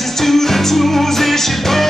dances to the tunes and she.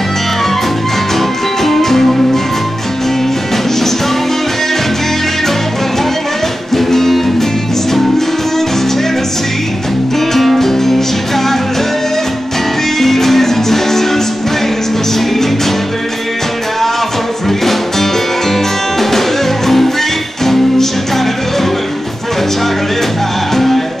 a chocolate pie.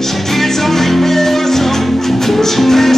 She gets only for.